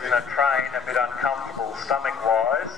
in a train a bit uncomfortable stomach wise.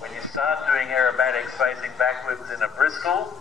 When you start doing aerobatics facing backwards in a Bristol,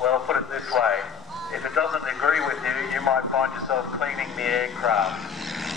well, put it this way. If it doesn't agree with you, you might find yourself cleaning the aircraft.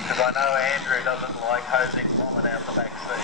Because I know Andrew doesn't like hosing vomit out the back seat.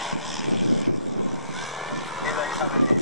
Here they come in.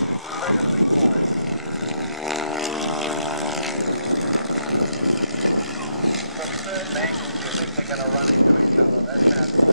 From certain angles, you think they're going to run into each other. That's how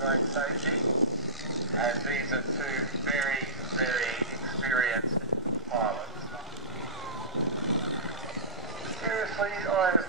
Greg Sochi, and these are two very, very experienced pilots. Seriously, I'm